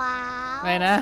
ว้าวไงนะ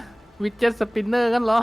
วิดเจ็ตสปินเนอร์กันเหรอ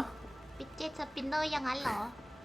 ปิดเจ็ตสปินเนอร์อย่างนั้นเหรอ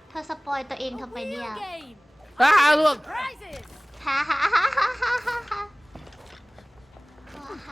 เธอสปอยตัวเองทำไมเนี่ย New game. อ้าลวก Prizes. ฮ่าฮ่าฮ่าฮ่าฮ่าฮ่าฮ่า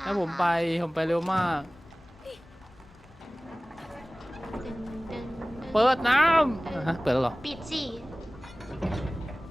ถ้าผมไปผมไปเร็วมาก ดึงดึงดึงเปิดน้ำอะฮะเปิดแล้วเหรอ ปิดสิ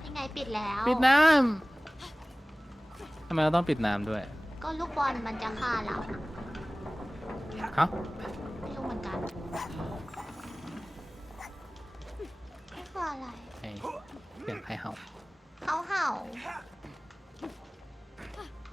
ยังไงปิดแล้วปิดน้ำทำไมเราต้องปิดน้ำด้วย ก็ลูกบอลมันจะฆ่าเรา เอ้าไม่รู้เหมือนกันไม่คืออะไร ไอ้เสียงใครเห่าเขาเห่า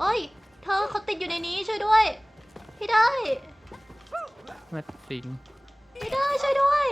เอ้ย เธอเขาติดอยู่ในนี้ช่วยด้วย พี่ได้ไม่จริง พี่ได้ช่วยด้วย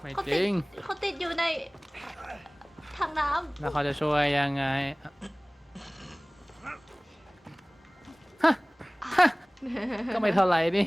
ไม่เขาจติริดง เขาติดอยู่ในถังน้แล้วเขาจะช่วยยังไงอะฮะฮะำ ก็ไม่เท่าไหร่นี่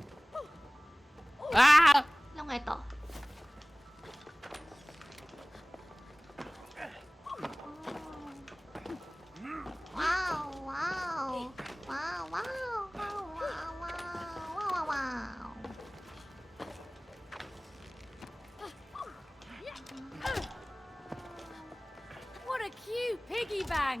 cute piggy bank.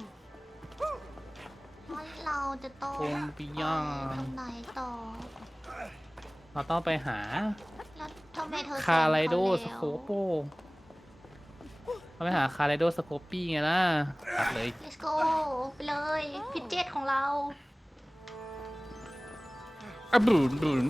งั้นเราจะต้องคงปิย่างไปทางไหนต่อ เราต้องไปหาแล้วทำไมเธอคาไรโดแซสงโคเขาโปเราไปหาคาไรโดสโคปปี้ไงล่ะตัดเลยแล้ว let's go ไปเลยพิเจตของเรา อะบรูนบรูน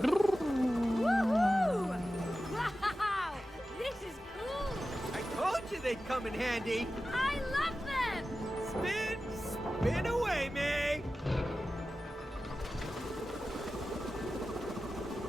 Wow. This is cool. I told you they'd come in handy. I love them. Spin, spin away, Meg.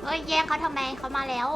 เฮ้ยแย่งเขาทำไมเขามาแล้ว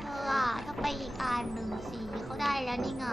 เธออะถ้าไปอีกอันหนึ่งสีเขาได้แล้วนี่ไง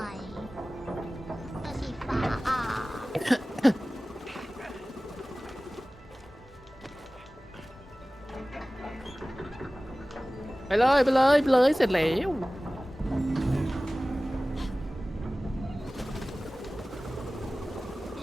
เธอสีฟ้าอะ ไปเลยไปเลยไปเลยเสร็จแล้ว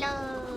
เลย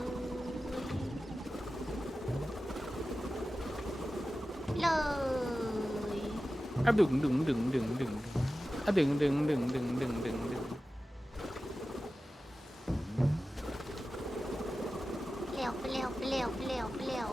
เลย อะ ดึงดึงดึงดึงดึงอะดึงดึงดึงดึงดึงดึงดึงเร็วไปเร็วไปเร็วไปเร็วไปเร็ว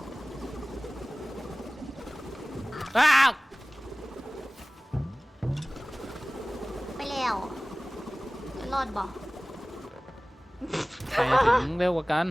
อ้าวไปเร็วรอดบ่ใครถึงเร็วกว่ากัน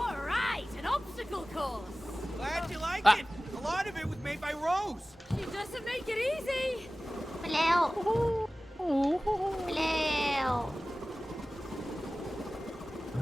All right, an obstacle course. Glad you like it. A lot of it was made by Rose. She doesn't make it easy. ไปเร็วโอ้โหไปเร็ว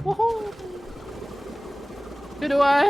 โอ้โหช่วยด้วย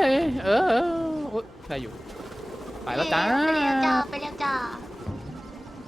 เออเอออุ๊ยได้อยู่ ไปแล้วจ้า ไปเร็วจ้าไปเร็วจ้า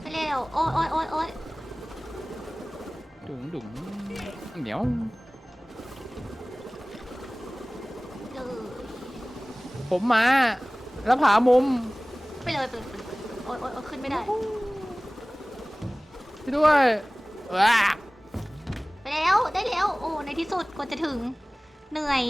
ไปเร็วโอ้ยโอ้ยโอ้ยโอ้ยดุ๋งดุ๋งเดี๋ยว เลยผมมา แล้วผามุมไปเลยไปเลยไปเลยโอ้ยโอ้ยโอ้ยขึ้นไม่ได้ ช่วยด้วยว้าไปแล้วได้แล้วโอ้ในที่สุดกว่าจะถึงเหนื่อย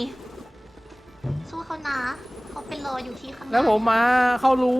สู้เขานะเขาเป็นรออยู่ที่ข้างหน้าแล้วผมมาเข้ารู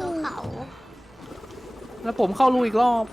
สู้เขาแล้วผมเข้ารูอีกรอบ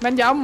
แม่นยำว้าว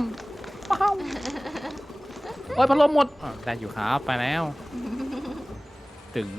โอ้ยพัดลมหมดอะได้อยู่ครับไปแล้วตึง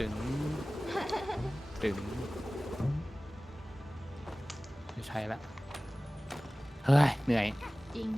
ตึงตึงไม่ใช่ละเฮ้ยเหนื่อย จริง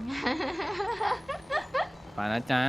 ไปแล้วจ้า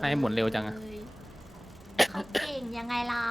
เลยให้หมุนเร็วจังอะ เขาเก่งยังไงล่ะ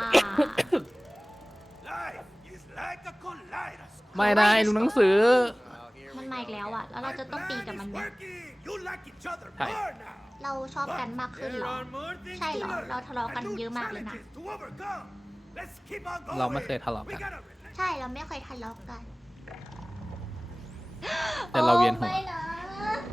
Life is like a kaleidoscope. ไม่ได้ดูหนังสือ Well, here มัน we มาอีกแล้วอะ แล้วเรา My จะต้องตี plan กับมัน is ไหม working. You like each other Hi. more now. เราชอบกันมากขึ้น There เหรอ are more things ใช่เหร to อ learn เราทะเลาะกัน and new เยอะมากเลยนะ challenges to overcome. Let's keep on going. เราไม่เคยทะเลาะกัน We gotta relax. ใช่ เราไม่เคยทะเลาะกันแต่เราเวียนหัว โอ้ไม่นะ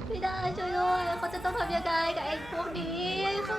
ไม่ได้ช่วยด้วยเขาจะต้องทำยังไงกับไอ้พวกนี้เขา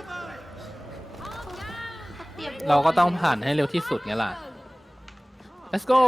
เขาเตรียมเราก็ต้องผ่านให้เร็วที่สุดไงล่ะ let's go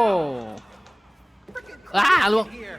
อ้าล่วง Here.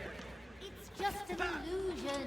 It's just an illusion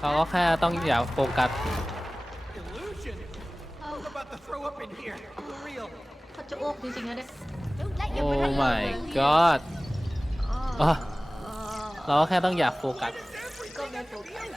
เราก็แค่ต้องอย่าโฟกัส Illusion. I'm about to throw up in here. For real. เขาจะอ้วกจริงๆนะเนี่ย Don't let โอ้ your brain my overheat. god อ๋ออะเราก็แค่ต้องอย่าโฟกัสก็ไม่โฟกัส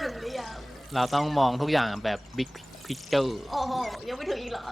ถึงหรือยังเราต้องมองทุกอย่างแบบ big picture โอ้โหยังไม่ถึงอีกเหรอ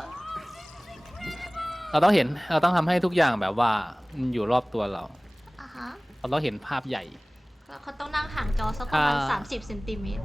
เราต้องเห็น เราต้องทำให้ทุกอย่างแบบว่ามันอยู่รอบตัวเรา อะฮะเราต้องเห็นภาพใหญ่ แล้วเขาต้องนั่งห่างจอสักประมาณอ่า สามสิบเซนติเมตร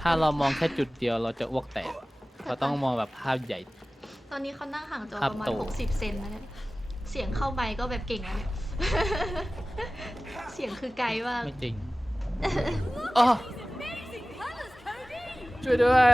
ถ้าเรามองแค่จุดเดียวเราจะอ้วกแตกเราต้องมองแบบภาพใหญ่ ตอนนี้เขานั่งห่างจอครับประมาณโตหกสิบเซนนะเนี่ยเสียงเข้าไมค์ก็แบบเก่งแล้วเนี่ย เสียงคือไกลมาก ไม่จริงอ๋อ Amazing colours, Cody. ช่วยด้วย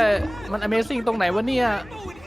มัน Amazing ตรงไหนวะเนี่ย Go in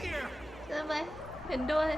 เห็นด้วย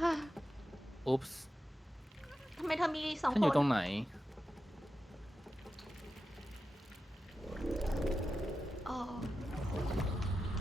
ฮ่าอุ๊ปส์ทำไมเธอมีสองฉันคอยู่นตรงไหน อ๋อ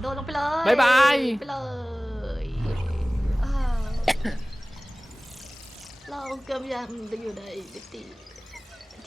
โดนลงไปเลยบ๊ายบาย ไปเลยอ่าเรากำลังอยู่ในมิติ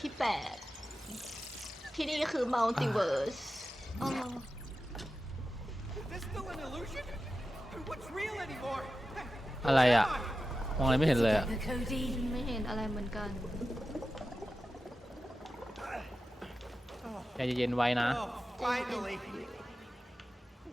ที่แปด ที่นี่คือมัลติเวิร์สอ๋อ Is this still an illusion? What's real anymore? อะไรอะ มองอะไรไม่เห็นเลยอะ The Cody. ไม่เห็นอะไรเหมือนกัน ใจเย็นๆไว้นะ Oh, finally.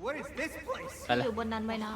What is this place? ไปเลยอยู่บนนั้นไว้นะ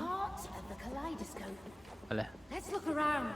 Part of the kaleidoscope. ไปเลย Let's look around.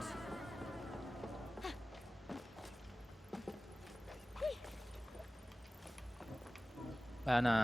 ไปแล้วนะ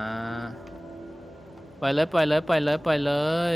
ไปเลยไปเลยไปเลยไปเลย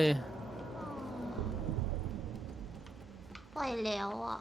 ปล่อยแล้วอะ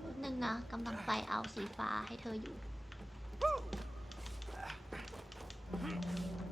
แป๊บนึงนะกำลังไปเอาสีฟ้าให้เธออยู่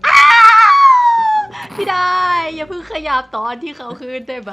อ้าวพี่ได้ อย่าเพิ่งขยับตอนที่เขาคืนได้ไหม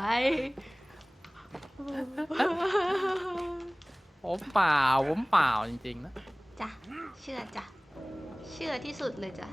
ผมเปล่าผมเปล่าจริงๆนะ จ้ะ เชื่อจ้ะ เชื่อที่สุดเลยจ้ะ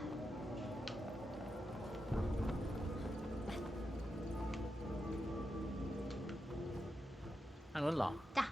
างนู้นเหรอ จ้ะ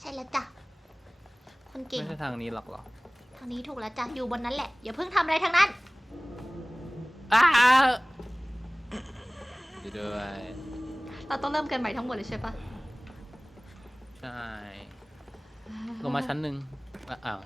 ใช่แล้วจ้ะคนเก่ง ไม่ใช่ทางนี้หรอกเหรอทางนี้ถูกแล้วจ้ะอยู่บนนั้นแหละอย่าเพิ่งทำอะไรทั้งนั้น อ้าอยู่ด้วยเราต้องเริ่มกันใหม่ทั้งหมดเลยใช่ปะใช่ลงมาชั้นหนึ่งอะอ้าว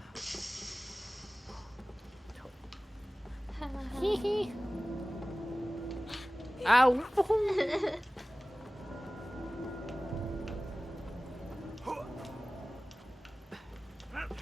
อ้าว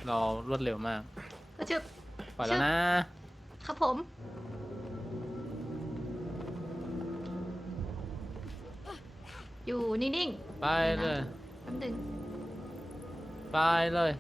เรารวดเร็วมากก็ชื่อปล่อยแล้วนะครับผม อยู่นิ่งไปเลยๆแป๊บนึงไปเลย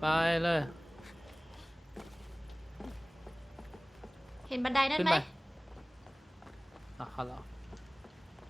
ไปเลยเห็นบันไดนั่นขึ้นไหมไปอะเข้าแล้ว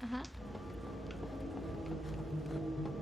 อ่าฮะ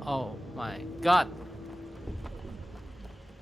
โอ้ my god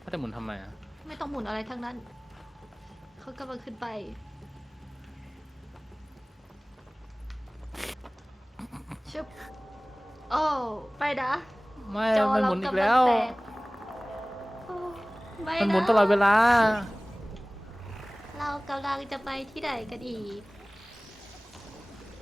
ถ้าจะหมุนทำไมอะไม่ต้องหมุนอะไรทั้งนั้น เขากำลังขึ้นไป ชึบ โอ้ ไปนะไม่จอมันหเรามุนอีกกำลัแล้งว แตกโอ้ไม่มันหมุนนะตลอดเวลา เรากำลังจะไปที่ไหนกันอีก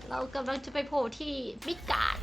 เรากำลังจะไปโผล่ที่มิดการ์ด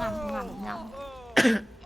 งำงำงำ Oh,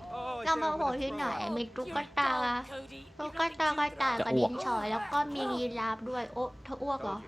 เรามาโผล่ที่ไหนมีตุ๊กตา Cody. ตุ๊กตากระต่ายจะกระอ้ดิวกนฉอยแล้วก็มียีราฟด้วย โอ๊ะเธออ้วกเหรอ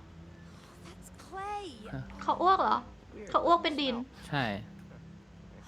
That's clay. เขาอ้วกเหรอ เขาอ้วกเป็นดิน ใช่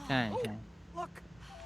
ใช่ใช่ Look,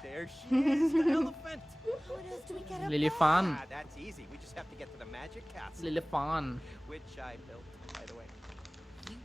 there she is, the elephant. How on earth do we get up ลิลิฟัน Ah, that's easy. We just have to get to the magic castle, ลิลิฟัน which I built, by the way. You built a magic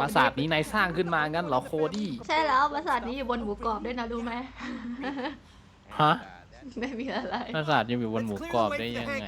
ปราสาทนี้นายสร้างขึ้นมางั้นเหรอโคดี้ ใช่แล้วปราสาทนี้อยู่บนหมูกรอบด้วยนะรู้ไหม ฮะ Uh, that's ไม่มีอะไร ปราสาทยังอยู่บนหมูกรอบได้ยังไง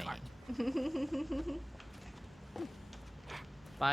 ไป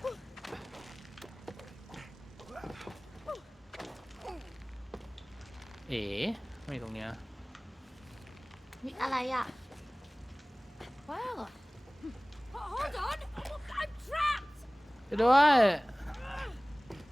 โเอ๋ไม่ตรงเนี้ย มีอะไรอะ Well, Ho- hold on. I'm trapped. ช่วยด้วย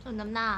ส่วนน้ำหน้า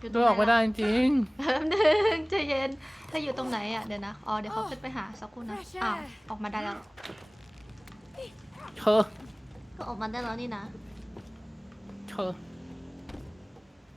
อยู่ตรด้งวยไหนออกไม่ได้ล่ะจริงแป๊บนึงใจเย็นเธออยู่ตรงไหนอะเดี๋ยวนะอ๋อเดี๋ยวเขาขึ้นไปหาสักครู่นะ Fresh อ้าว air ออกมาได้แล้วเธอก็ออกมาได้แล้วนี่นะเธอ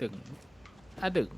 ดึงถ้าดึง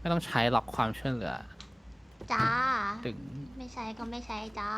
ไม่ต้องใช้หรอกความช่วยเหลือจ้า ดึงไม่ใช้ก็ไม่ใช้จ้า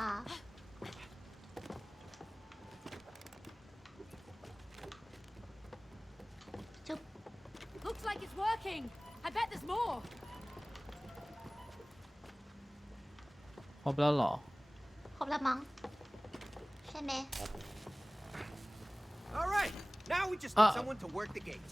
Looks like it's working. I bet there's more. ครบแล้วเหรอ ครบแล้วมั้งใช่ไหม All right. Now we just Uh. need someone to work the gate.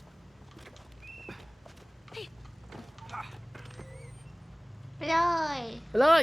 ไปเลยไปเลย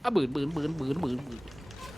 เอาบืนบืนบืนบืนบืนบืน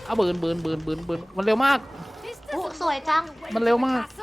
เอาบืนบืนบืนบืนบืนมันเร็วมาก This โอ้ doesn't สวยจัง look like มันเร็วมาก castle.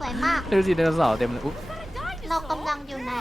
สวยมาก ดูสิไดโนเสาร์เต็มเลยอุ๊ย Is that a เรา dinosaur? กำลังอยู่ใน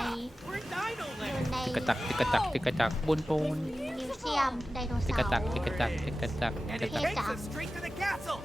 We're in Dino อยู่ Land. ในติกกระจักติกกระจักติกกระจักบุญปูนมิวเซียมไดโนติกเสากระจักร์ติกกระจักติกกระจัก And ติก it กระจัก takes us straight to the castle.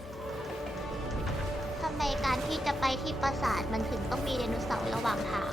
ทำไมการที่จะไปที่ปราสาทมันถึงต้องมีไดโนเสาร์ระหว่างทาง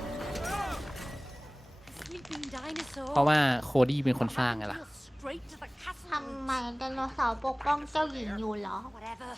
Sleeping dinosaur. เพราะว่าโคดี้เป็นคนสร้างไงล่ะ Straight to the castle. ทำไมไดโนเสาร์ปกป้องเจ้าหญิงอยู่เหรอ Whatever.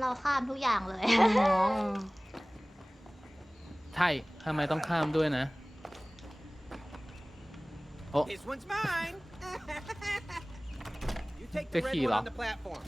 เราข้ามทุกอย่างเลย ใช่ทำไมต้องข้ามด้วยนะ This one's mine. you take The the red key one lock. on the platform.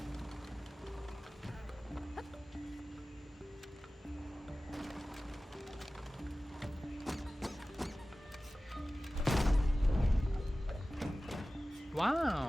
ว้าว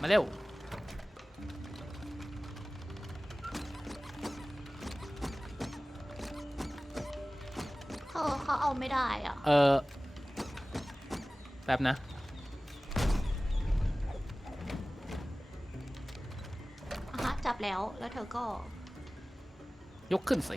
มาเร็ว เขาเขาเอาไม่ได้อะ เออแป๊บนะ อะฮะจับแล้ว แล้วเธอก็ ยกขึ้นสิ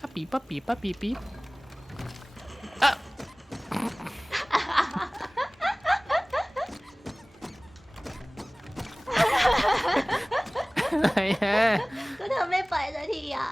ป้าปีป้าปีป้าปีปี๊บอะอะไรฮะก็เธอ ไม่ไปสักทีอะ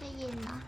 จะยินนะ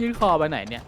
ยื่นคอไปไหนเนี่ย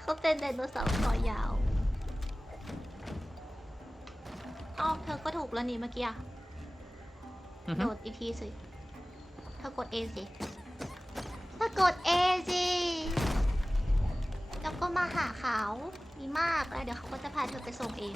เขาเป็นไดโนเสาร์คอยาวอ้าวเธอก็ถูกแล้วนี่เมื่อกี้อะอือฮึ โดดอีกทีสิ เธอกด A สิเธอ กด A สิแล้วก็มาหาเขาดีมากแล้วเดี๋ยวเขาก็จะพาเธอไปส่งเอง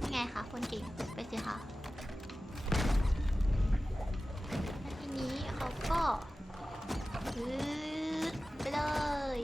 นี่ไงคะคนเก่งไปสิคะแล้วทีนี้เขาก็ยืดไปเลย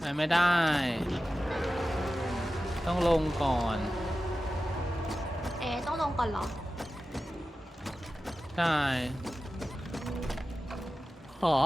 ไปไม่ได้ ต้องลงก่อน เอ๊ะต้องลงก่อนเหรอ ใช่ขอ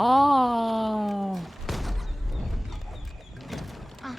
อะ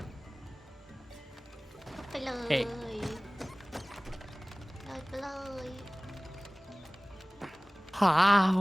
ไปเลยเอ๊ะเลยไปเลย ขาว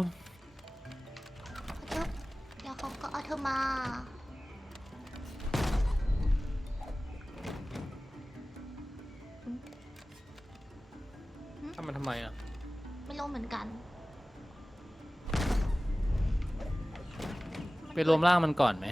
รวมร่างมันก่อนไหม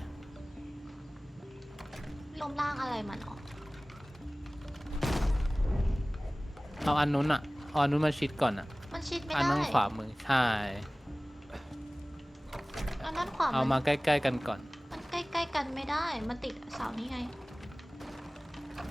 รวมร่างอะไรมันอ๋อเอาอันนู้นอะเอาอันนู้นมาชิดก่อนอะ มันชิดไม่อันได้นั้นขวามือใช่ อันนั้นขวาเอามาใกล้ๆกันก่อน มันใกล้ๆกันไม่ได้ มันติดเสานี้ไง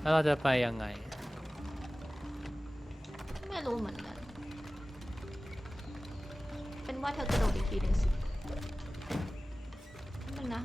แล้วเราจะไปยังไง ไม่รู้เหมือนกัน เป็นว่าเธอกระโดดอีกทีหนึ่งสิึงนะ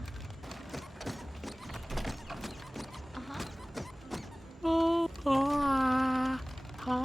โอ้โหฮ่า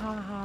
ฮ่าฮ่า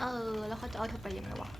เออ แล้วเขาจะเอาเธอไปยังไงวะ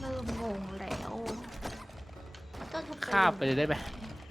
เริ่มงงแล้วเจ้าเธอไปข้าไปเลยได้ไหม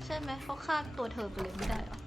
ใช่ไหมเขาฆ่าตัวเธอไปเลยไม่ได้เหรอ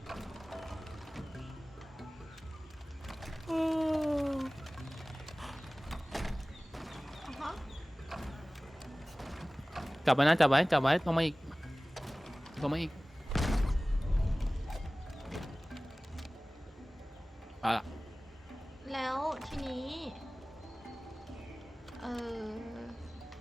อืม จับไว้นะจับไว้จับไว้ลงมาอีกลงมาอีกเอาละแล้วทีนี้ เออ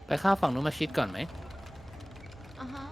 ไปข้ามฝั่งนู้นมาชิดก่อนไหมอะฮะ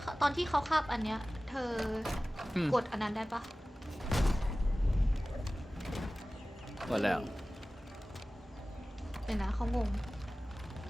เขาตอนที่เขาคาบอันเนี้ย เธออืมกดอันนั้นได้ปะกดแล้วเดี๋ยวนะเขางง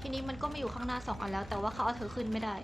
ทีนี้มันก็มาอยู่ข้างหน้าสองอันแล้ว แต่ว่าเขาเอาเธอขึ้นไม่ได้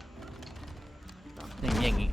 อย่างนี้อย่างนี้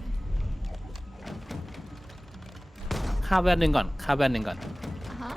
ข้ามแว่นหนึ่งก่อนข้ามแว่นหนึ่งก่อน อะฮะ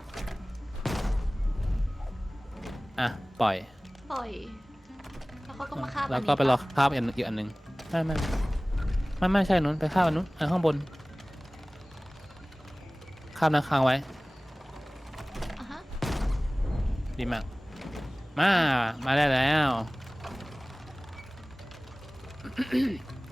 อะ ปล่อย ปล่อย แล้วเขาก็มาคาบแล้วนก็นี้ไปรอปะข้ามอีกอันอีกอันหนึ่งไม่ไม่ไม่ไม่ใช่นู้นไปข้ามอันนู้นอันข้างบน ข้ามนะค้างไว้ อะฮะ ดีมาก มา มาได้แล้ว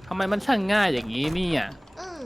ทำไมมันช่างง่ายอย่างนี้เนี่ยเออ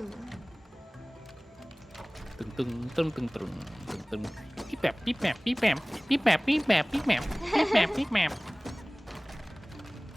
ตึงตึงตึงตึงตึงตึงตึงพี่แบบพี่แบบพี่แบบพี่แบบพี่แบบพี่แบบพี่แบบพี่แบบ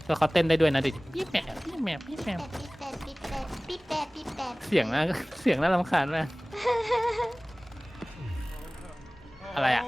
แล้วเขาเต้นได้ด้วยนะดิพี่แบบพี่แบบพี่แบบแปดปีแปดปีแปดปีแปดปีแปดเสียงน่าเสียงน่ารำคาญมากอะไรอะ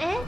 เอ๊ะ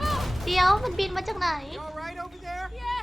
เดี๋ยวมันบินมาจากไหน You all right over there? Yeah,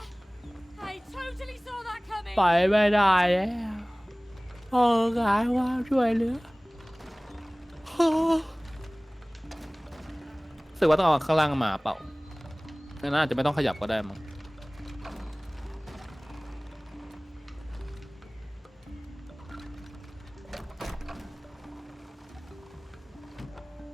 I totally saw that coming. ไปไม่ได้แล้วโอ้กายว่าช่วยเหลือรู้สึกว่าต้องเอาข้างล่างมาเปล่าน่าจะไม่ต้องขยับก็ได้มั้ง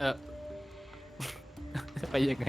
เออจะไปยังไง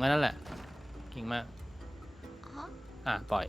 งั้นนั่นแหละเก่งมาก อ๋ออะปล่อย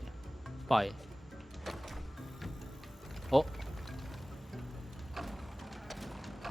ปล่อย โอ้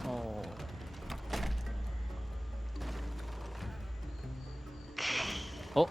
โอ้โอ้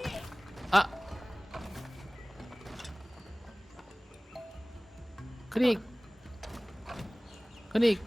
อะขึ้นอีกขึ้นอีก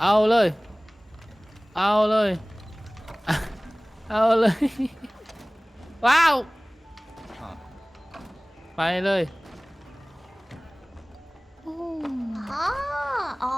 เอาเลย เอาเลยอะเอาเลย ว้าว อะไปเลยอืมอ๋ออ๋อ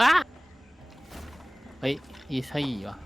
อะเฮ้ยอีใช่วะ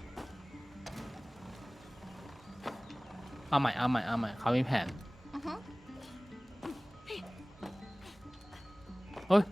เอาใหม่เอาใหม่เอาใหม่เขามีแผนอือฮึเฮ้ย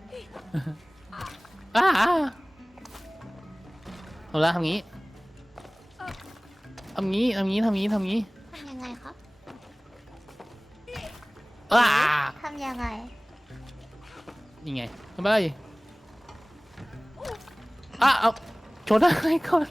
อ้าเอาละทำงี้ทำงี้ทำงี้ทำงี้ทำงี้ทำยังไงครับอ้าทำยังไงนี่ไงทำไปอะเอาชนอะไรก่อน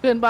เกินไป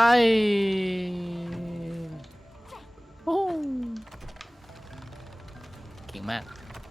มาก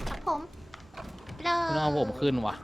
ครับผมเลไม่ยต้องเอาผมขึ้นว่ะ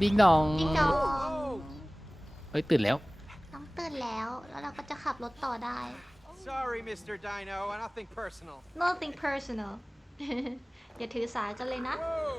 ดิงดองดิ้งดองเฮ้ยตื่นแล้ว น้องตื่นแล้ว แล้วเราก็จะขับรถต่อได้ Sorry, Mr. Dino. Nothing personal. nothing personal อย่าถือสากันเลยนะ Whoa!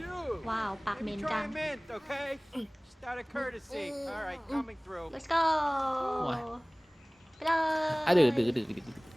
Dude! ว้าว ปาก Let เหม็ me นจั try ง a mint, okay? Just out of courtesy. All right, coming through. let's go ว้ายไปเลยอะเดือดเดือดเดือด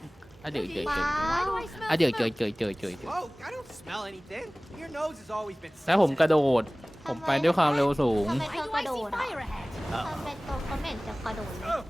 อ่ะเดือดเดือดว้าเดือดว Why do I smell อะเดือด smoke? เดือดเดือดเดือดเดือดเดือด Whoa, I don't smell anything. Your nose has always been แล้วผมกระ sensitive. โดด ผมไปด้วยความเร็วสูง ทำไม Why เธอก do ระ I โด see ดอะ fire ahead? ทำไมตัวเขาเหม็นจะกระโดดเลย Ugh.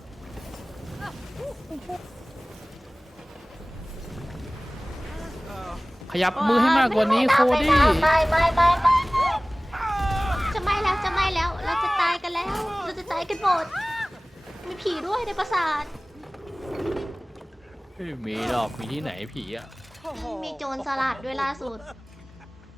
ขยับมือให้มากกว่านี้โคดี้ ไม่ไม่ไม่ไม่จะไม่แล้วจะไม่แล้ว เราจะตายกันแล้ว เราจะตายกันหมด มีผีด้วยในปราสาท ไม่มีหรอกมีที่ไหนผีอะมีโจรสลัดด้วยล่าสุด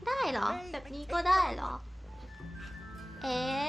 ได้เหรอ แบบนี้ก็ได้เหรอ เอ๊ะ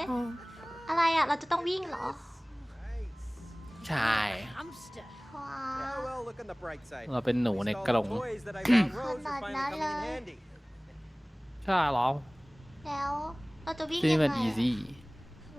อะไรอะ เราจะต้องวิ่งเหรอใช่ Hamster. ว้า Yeah, ว well, look on the bright side. เราเป็นหนูใน At least ก all ร the ง toys that I bought Rose are Not finally that coming in low. handy. ใช่เหรอแล้วเราจะวิ่งที่ยังไงมันอะ easy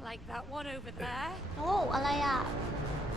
Like that one over there. โอ้อะไรอะ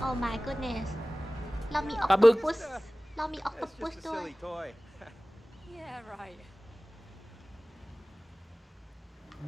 Oh my goodness เรามีออ ปลา ค บึ โต ก ปัสเรามีออคโต It's ปัส just a ด้วย silly toy. Yeah, right. อื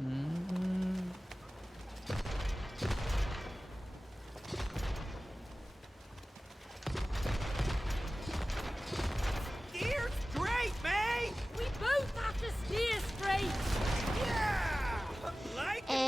ม Steer straight, May! We both have to steer straight. Yeah! Like เอ๊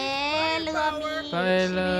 ะเรือมี ไปเลย เ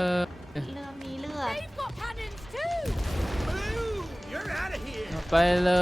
ไปเล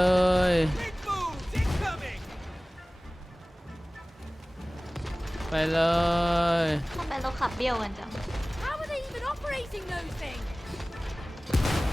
ย Big moves incoming! ไปเลยทำไมเราขับเบี้ยวกันจัง How are they even operating those things?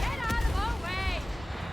Get out of our way.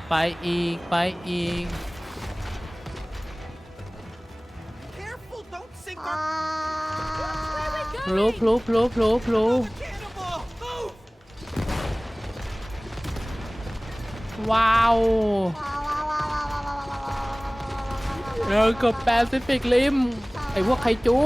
ไปอีกไปอีก Careful, don't sink ว้า Where ว we're พลุ going. พลุพลุพลุพลุ our cannonball! Move! ว้าว ว้า เรือเกับแปซิฟิกริมไอพวกไคจู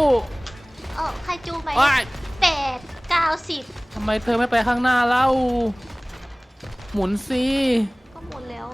เออใครจูไหมว้ายแปดเก้าสิบทำไมเธอไม่ไปข้างหน้าเล่า หมุนสิก็หมดแล้ว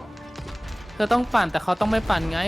เธอต้องปั่นแต่เขาต้องไม่ปั่นไง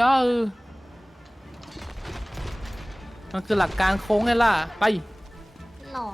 ย่อมันคือหลักการโค้งไงล่ะ ไป หรอ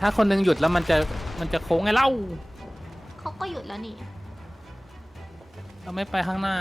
ถ้าคนหนึงหยุดแล้วมันจะมันจะโค้งไงเล่า เขาก็หยุดแล้วนี่ เราไม่ไปข้างหน้า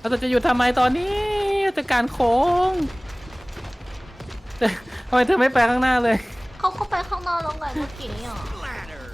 เราจะหยุดทำไมตอนนี้จะการโค้งแต่ทำไมเธอไม่ไปข้างหน้าเลยเขาก็ไปข้างนอกแล้วไงเมื่อกี้อะ Splatter!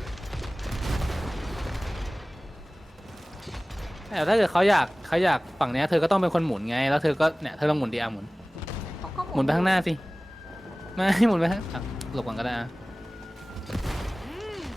แต่ถ้าเกิดเขาอยากเขาอยากฝั่งเนี้ยเธอก็ต้องเป็นคนหมุนไง แล้วเธอก็เนี่ยเธอลองหมุนดิอาหมุน เขาก็หมุนไปข้างหน้าสิไม่หมุนไปข้างอะหลบก่อนก็ได้อะ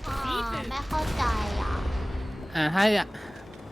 อ่าไม่เข้าใจอะ อ่าถ้าอยาก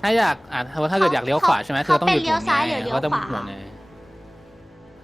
ถ้าอยากอะถ้าเกิดอยากเลี้ยวขวาใช่ไหมเธอต้องหยุดหมุนไงเขาต้องหมุนไง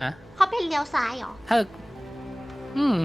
อะเขาเป็นเลี้ยวซ้ายเหรอถ้าอืม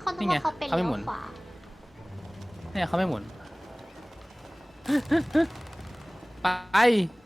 เขาคิดนี่ไงว่าเขาเป็นเขาไม่เลี้หมุยนวขวาเนี่ยเขาไม่หมุน ไป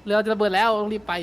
เรือจะระเบิดแล้วต้องรีบไป